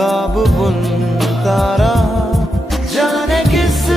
خواب بنتا رہا۔ جانے کس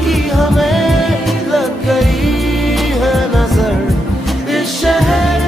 کی ہمیں لگ گئی ہے نظر۔ اس شہر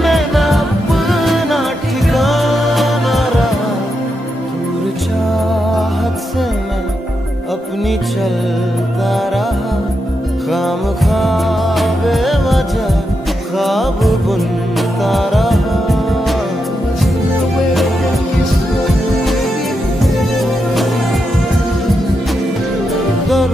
میں نہ اپنا ٹھکانا رہا۔ دور چاہت سے میں اپنی چلتا رہا۔ خام خواب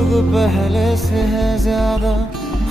درد پہلے سے ہے زیادہ،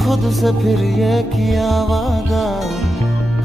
خود سے پھر یہ کیا وعدہ؟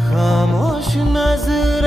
خاموش نظر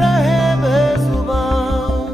رہے بے زبان۔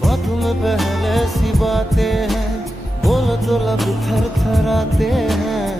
بات میں پہلے سی باتیں ہیں، بول تو لب تھر تھر آتے ہیں۔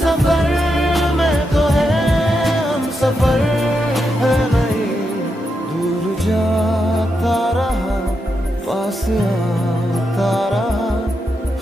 سفر میں تو ہے ہم سفر ہے نہیں۔ دور جاتا رہا، پاس آتا رہا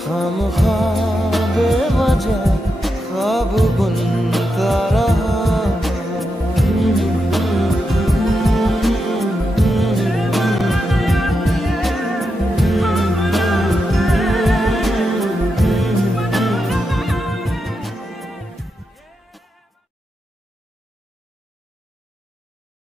خام خواب وجہ